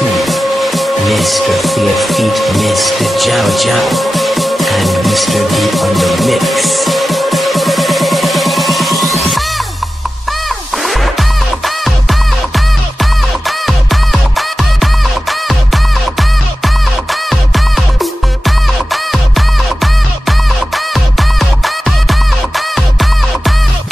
Mr. Fear Feet, Mr. Jow Jow.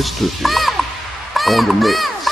Mr. on the mix.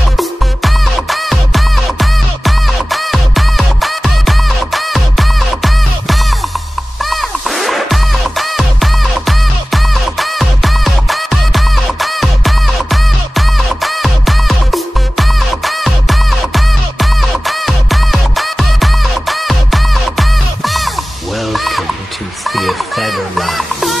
Never mind.